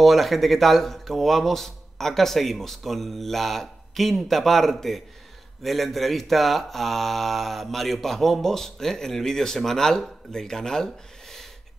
Hola gente, ¿qué tal? ¿Cómo vamos? Acá seguimos con la quinta parte de la entrevista a Mario Paz Bombos ¿eh? en el vídeo semanal del canal.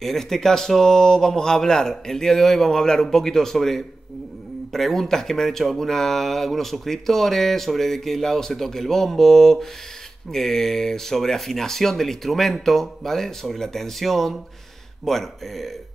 En este caso vamos a hablar, el día de hoy vamos a hablar un poquito sobre mm, preguntas que me han hecho algunos suscriptores, sobre de qué lado se toque el bombo, eh, sobre afinación del instrumento, ¿vale? Sobre la tensión. Bueno, eh,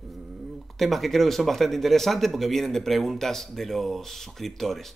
temas que creo que son bastante interesantes porque vienen de preguntas de los suscriptores.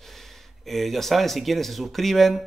Eh, ya saben, si quieren se suscriben,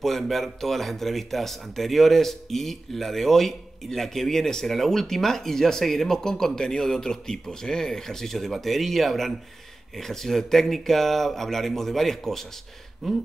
pueden ver todas las entrevistas anteriores y la de hoy. La que viene será la última y ya seguiremos con contenido de otros tipos. Ejercicios de batería, habrán ejercicios de técnica, hablaremos de varias cosas.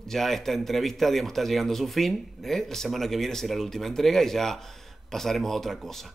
Ya esta entrevista, digamos, está llegando a su fin. ¿eh? La semana que viene será la última entrega y ya pasaremos a otra cosa.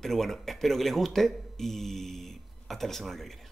Pero bueno, espero que les guste y hasta la semana que viene.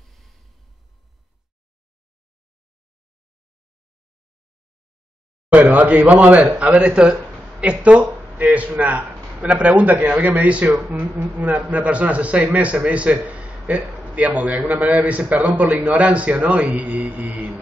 Bueno, aquí vamos a ver. A ver, esto, esto es una, una pregunta que alguien me dice, una, persona hace seis meses me dice, eh, digamos, de alguna manera me dice, perdón por la ignorancia, ¿no? y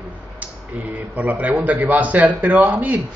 por la pregunta que va a hacer, pero a mí,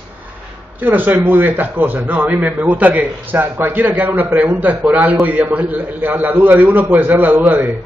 yo no soy muy de estas cosas, ¿no? A mí me, gusta que, o sea, cualquiera que haga una pregunta es por algo y, digamos, la, duda de uno puede ser la duda de,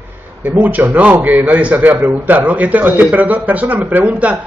muchos, ¿no? Aunque nadie se atreva a preguntar, ¿no? Esta este persona me pregunta,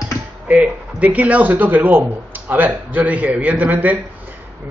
eh, ¿de qué lado se toca el bombo? A ver, yo le dije, evidentemente,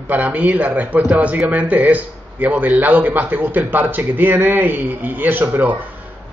para mí la respuesta básicamente es, digamos, del lado que más te guste el parche que tiene y eso, pero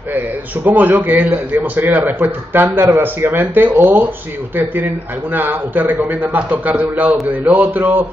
eh, supongo yo que es, digamos, sería la respuesta estándar básicamente, o si ustedes tienen alguna, ustedes recomiendan más tocar de un lado que del otro,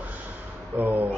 o,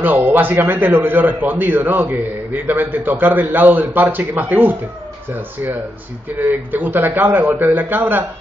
no, o básicamente es lo que yo he respondido, ¿no? Que directamente tocar del lado del parche que más te guste. O sea, si, te gusta la cabra, golpea de la cabra,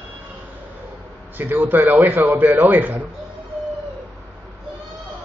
si te gusta de la oveja, golpea de la oveja, ¿no?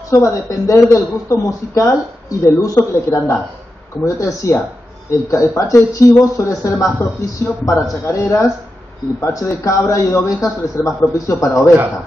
Eso va a depender del gusto musical y del uso que le quieran dar. Como yo te decía, el, parche de chivo suele ser más propicio para chacareras y el parche de cabra y de oveja suele ser más propicio para oveja.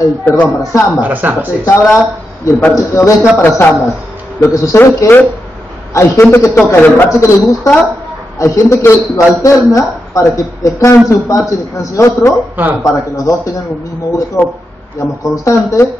el, perdón, para zambas. el parche de cabra y el parche de oveja para zambas. Lo que sucede es que hay gente que toca el parche que le gusta, hay gente que lo alterna para que descanse un parche y descanse otro, ah. para que los dos tengan un mismo gusto, digamos, constante,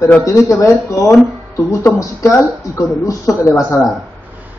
pero tiene que ver con tu gusto musical y con el uso que le vas a dar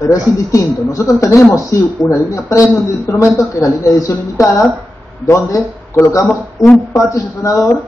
pero es indistinto. Nosotros tenemos, sí, una línea premium de instrumentos, que es la línea de edición limitada, donde colocamos un parche resonador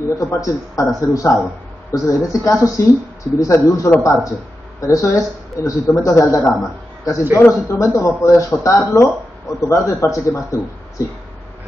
y otro parche para ser usado. Entonces, en ese caso sí, se utiliza de un solo parche, pero eso es en los instrumentos de alta gama. Casi en todos los instrumentos vos podés rotarlo o tocar del parche que más te guste. Sí.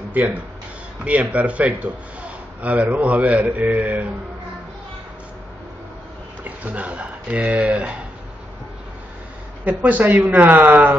Entiendo. Bien, perfecto. A ver, vamos a ver. Eh... Esto nada. Eh... Después hay una...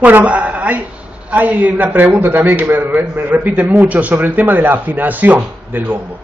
Bueno, hay, hay una pregunta también que me, me, repiten mucho sobre el tema de la afinación del bombo.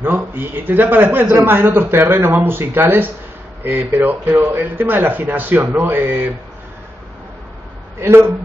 ¿No? Y, ya para después entrar más en otros terrenos más musicales, eh, pero, pero el tema de la afinación, ¿no? Eh,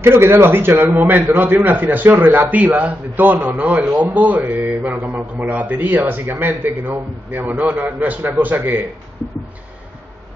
creo que ya lo has dicho en algún momento, ¿no? Tiene una afinación relativa de tono, ¿no? El bombo, eh, bueno, como, como, la batería básicamente, que no, digamos, no, no es una cosa que,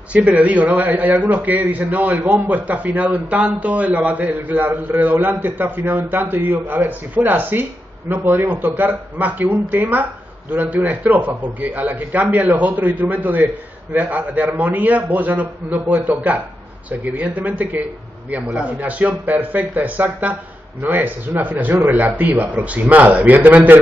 siempre le digo, ¿no? Hay, algunos que dicen, no, el bombo está afinado en tanto, el, el, redoblante está afinado en tanto, y digo, a ver, si fuera así, no podríamos tocar más que un tema durante una estrofa, porque a la que cambian los otros instrumentos de, de, armonía, vos ya no, no podés tocar. O sea que evidentemente que, digamos, la afinación perfecta, exacta, no es, es una afinación relativa, aproximada. Evidentemente el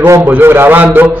bombo, yo grabando,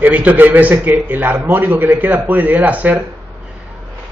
he visto que hay veces que el armónico que le queda puede llegar a ser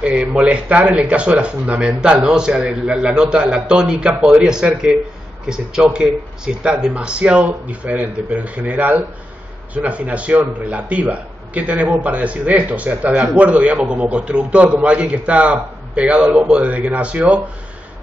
eh, molestar en el caso de la fundamental, ¿no? O sea, la, nota, la tónica podría ser que, que, se choque si está demasiado diferente, pero en general es una afinación relativa. ¿Qué tenemos para decir de esto? O sea, ¿estás de acuerdo, digamos, como constructor, como alguien que está pegado al bombo desde que nació?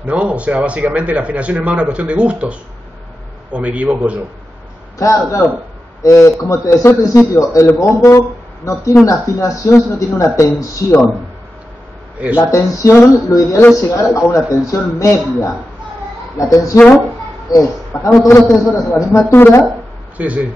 ¿No? O sea, básicamente la afinación es más una cuestión de gustos. ¿O me equivoco yo? Claro, claro. Eh, como te decía al principio, el bombo no tiene una afinación, sino tiene una tensión. La tensión, lo ideal es llegar a una tensión media. La tensión es, bajando todos los tensores a la misma altura. Sí, sí.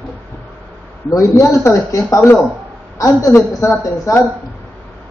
Lo ideal, ¿sabes qué es, Pablo? Antes de empezar a tensar,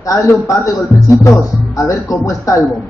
darle un par de golpecitos a ver cómo está el bombo.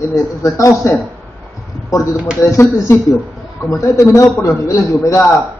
En, su estado cero. porque como te decía al principio, como está determinado por los niveles de humedad,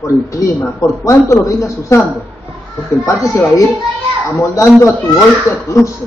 por el clima, por cuánto lo vengas usando, porque el parche se va a ir amoldando a tu golpe, a tu uso.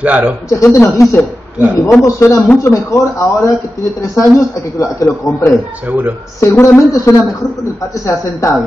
Claro. Mucha gente nos dice, Claro. mi bombo suena mucho mejor ahora que tiene tres años a que, a que lo compré. Seguro. Seguramente suena mejor porque el parche se ha sentado.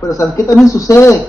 Pero ¿sabes qué también sucede?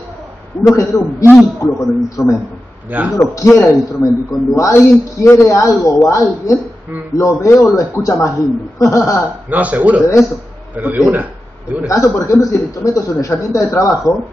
Uno genera un vínculo con el instrumento. Ya. Uno lo quiere el instrumento. Y cuando alguien quiere algo o alguien, Mm. lo ve o lo escucha más lindo. No, seguro. Sucede eso. Pero de una. De En una. caso, por ejemplo, si el instrumento es una herramienta de trabajo,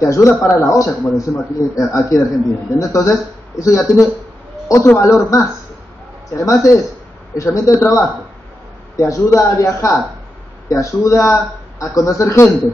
te ayuda para la olla, como decimos aquí, eh, aquí en Argentina. ¿entiendes? Entonces, eso ya tiene otro valor más. Si además es herramienta de trabajo, te ayuda a viajar, te ayuda a conocer gente,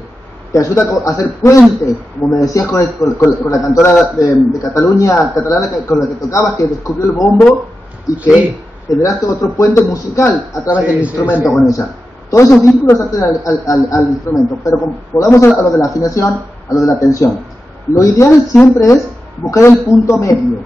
te ayuda a hacer puente, como me decías con, el- con- con- con la cantora de, de Cataluña, catalana con la que tocabas, que descubrió el bombo y que Sí. generaste otro puente musical a través Sí, del instrumento sí. con ella. Todos esos vínculos hacen al, al- al- al instrumento, pero como- volvamos a, a lo de la afinación, a lo de la tensión. Lo ideal siempre es buscar el punto medio.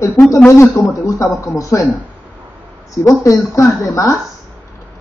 El punto medio es como te gusta a vos como suena. Si vos tensás de más,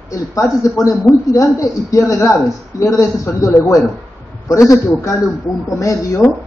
el parche se pone muy tirante y pierde graves, pierde ese sonido legüero. Por eso hay que buscarle un punto medio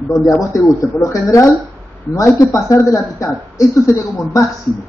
donde a vos te guste. Por lo general, no hay que pasar de la mitad. Esto sería como un máximo.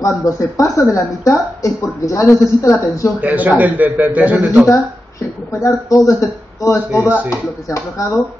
Cuando se pasa de la mitad es porque ya necesita la tensión Tensión general. del- de- de- Ya necesita recuperar todo este, todo, Sí, sí. lo que se ha aflojado,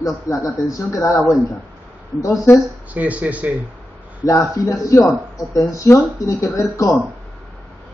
la, la- la tensión que da la vuelta. Entonces, Sí, sí, sí. La afinación o tensión tiene que ver con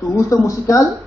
tu gusto musical,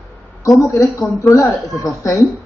cómo querés controlar ese sustain,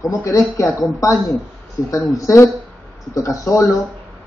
cómo querés que acompañe si está en un set, si toca solo,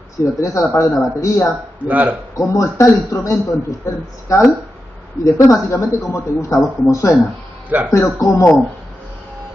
si lo tenés a la par de una batería, Claro. cómo está el instrumento en tu set musical y después básicamente cómo te gusta a vos cómo suena. Claro. Pero como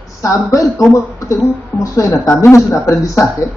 saber cómo te gusta cómo suena también es un aprendizaje,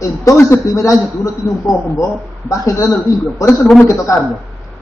en todo ese primer año que uno tiene un bombo, va generando el vínculo. Por eso el bombo hay que tocarlo.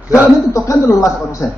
Claro. Solamente tocándolo lo vas a conocer.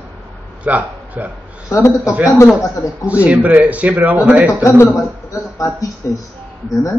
Claro, claro. Solamente tocándolo vas a descubrir. Siempre, siempre vamos a Solamente esto. tocándolo ¿no? vas a encontrar esos matices. ¿Entiendes?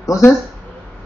Entonces,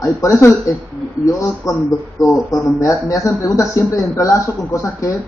ahí, por eso eh, yo cuando, cuando me, me hacen preguntas siempre entrelazo con cosas que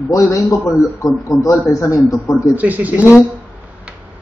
voy y vengo con, con, con todo el pensamiento. Porque Sí, sí, sí, tiene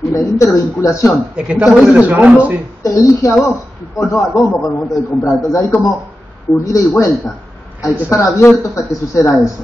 sí. una intervinculación. Es que estamos relacionados, bombo sí. te elige a vos, o no al bombo con el momento de comprar. Entonces hay como un ida y vuelta. Hay que estar abiertos a que suceda eso.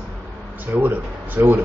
Seguro, seguro.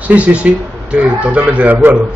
Sí, sí, sí. Estoy totalmente de acuerdo.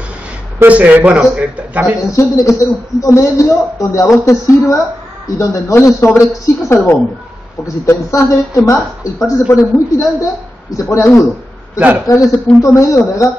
Pues, eh, bueno, Entonces, eh, t- La también. tensión tiene que ser un punto medio donde a vos te sirva y donde no le sobreexijas al bombo. Porque si tensás de más, el parche se pone muy tirante y se pone agudo. Entonces, Claro. buscarle ese punto medio donde haga,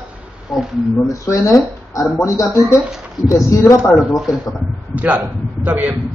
o donde suene armónicamente y te sirva para lo que vos querés tocar. Claro, está bien.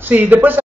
Sí, después